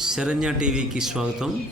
శరణ్య టీవీకి స్వాగతం.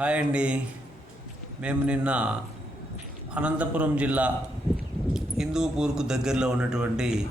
హాయ్ అండి. మేము నిన్న అనంతపురం జిల్లా హిందూపూర్కు దగ్గరలో ఉన్నటువంటి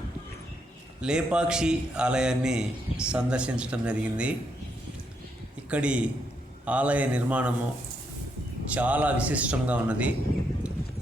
లేపాక్షి ఆలయాన్ని సందర్శించడం జరిగింది. ఇక్కడి ఆలయ నిర్మాణము చాలా విశిష్టంగా ఉన్నది.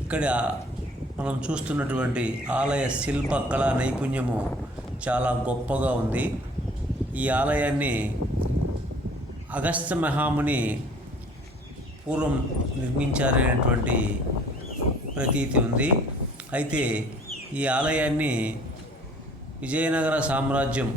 ఇక్కడ మనం చూస్తున్నటువంటి ఆలయ శిల్ప కళా నైపుణ్యము చాలా గొప్పగా ఉంది. ఈ ఆలయాన్ని అగస్త్య మహాముని పూర్వం నిర్మించారనేటువంటి ప్రతీతి ఉంది. అయితే ఈ ఆలయాన్ని విజయనగర సామ్రాజ్యం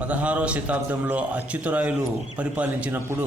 పదహారవ శతాబ్దంలో అచ్యుతరాయులు పరిపాలించినప్పుడు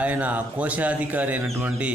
ఆయన కోశాధికారి అయినటువంటి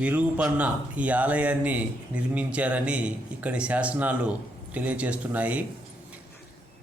విరూపన్న ఈ ఆలయాన్ని నిర్మించారని ఇక్కడి శాసనాలు తెలియజేస్తున్నాయి.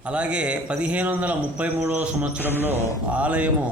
అలాగే పదిహేను వందల ముప్పై మూడవ సంవత్సరంలో ఆలయము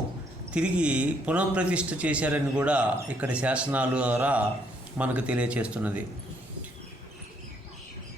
తిరిగి పునఃప్రతిష్ఠ చేశారని కూడా ఇక్కడ శాసనాల ద్వారా మనకు తెలియచేస్తున్నది.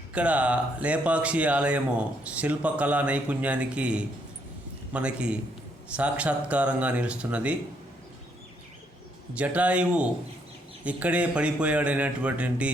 ఇక్కడ లేపాక్షి ఆలయము శిల్పకళా నైపుణ్యానికి మనకి సాక్షాత్కారంగా నిలుస్తున్నది. జటాయువు ఇక్కడే పడిపోయాడనేటువంటి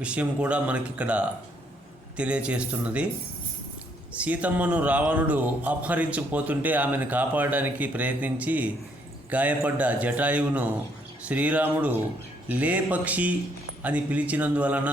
విషయం కూడా మనకిక్కడ తెలియచేస్తున్నది. సీతమ్మను రావణుడు అపహరించిపోతుంటే ఆమెను కాపాడడానికి ప్రయత్నించి గాయపడ్డ జటాయువును శ్రీరాముడు లేపక్షి అని పిలిచినందువలన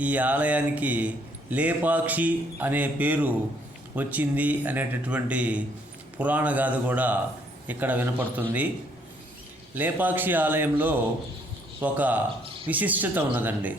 ఈ ఆలయానికి లేపాక్షి అనే పేరు వచ్చింది అనేటటువంటి పురాణ గాథ కూడా ఇక్కడ వినపడుతుంది. లేపాక్షి ఆలయంలో ఒక విశిష్టత ఉన్నదండి.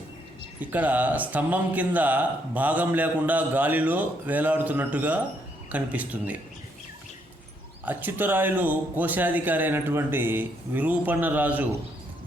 ఇక్కడ స్తంభం కింద భాగం లేకుండా గాలిలో వేలాడుతున్నట్టుగా కనిపిస్తుంది. అచ్యుతరాయులు కోశాధికారి అయినటువంటి విరూపన్న రాజు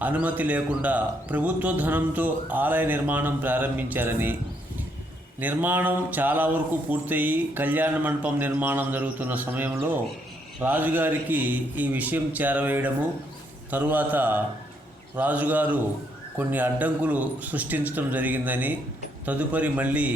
అనుమతి లేకుండా ప్రభుత్వ ధనంతో ఆలయ నిర్మాణం ప్రారంభించారని నిర్మాణం చాలా వరకు పూర్తయి కళ్యాణ మండపం నిర్మాణం జరుగుతున్న సమయంలో రాజుగారికి ఈ విషయం చేరవేయడము తరువాత రాజుగారు కొన్ని అడ్డంకులు సృష్టించడం జరిగిందని తదుపరి మళ్ళీ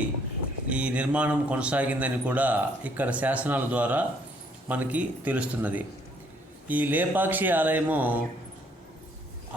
ఈ నిర్మాణం కొనసాగిందని కూడా ఇక్కడ శాసనాల ద్వారా మనకి తెలుస్తున్నది. ఈ లేపాక్షి ఆలయము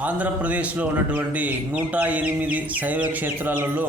ఆంధ్రప్రదేశ్లో ఉన్నటువంటి నూట ఎనిమిది శైవ క్షేత్రాలలో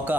ఒక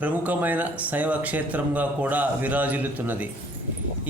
ప్రముఖమైన శైవ క్షేత్రంగా కూడా విరాజిల్లుతున్నది.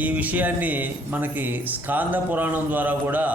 ఈ విషయాన్ని మనకి స్కాంద పురాణం ద్వారా కూడా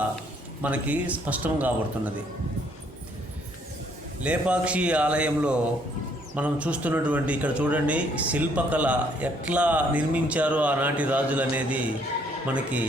మనకి స్పష్టం కాబడుతున్నది. లేపాక్షి ఆలయంలో మనం చూస్తున్నటువంటి ఇక్కడ చూడండి శిల్పకళ ఎట్లా నిర్మించారో ఆనాటి రాజులు అనేది మనకి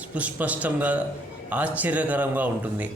సుస్పష్టంగా ఆశ్చర్యకరంగా ఉంటుంది.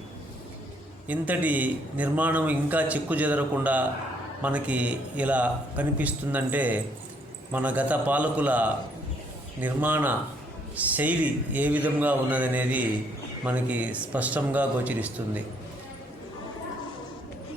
ఇంతటి నిర్మాణం ఇంకా చెక్కు చెదరకుండా మనకి ఇలా కనిపిస్తుందంటే మన గత పాలకుల నిర్మాణ శైలి ఏ విధంగా ఉన్నదనేది మనకి స్పష్టంగా గోచరిస్తుంది.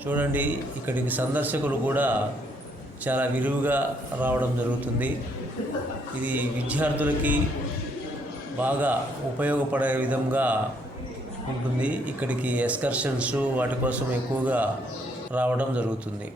చూడండి ఇక్కడికి సందర్శకులు కూడా చాలా విరివిగా రావడం జరుగుతుంది. ఇది విద్యార్థులకి బాగా ఉపయోగపడే విధంగా ఉంటుంది. ఇక్కడికి ఎక్స్కర్షన్స్ వాటి కోసం ఎక్కువగా రావడం జరుగుతుంది.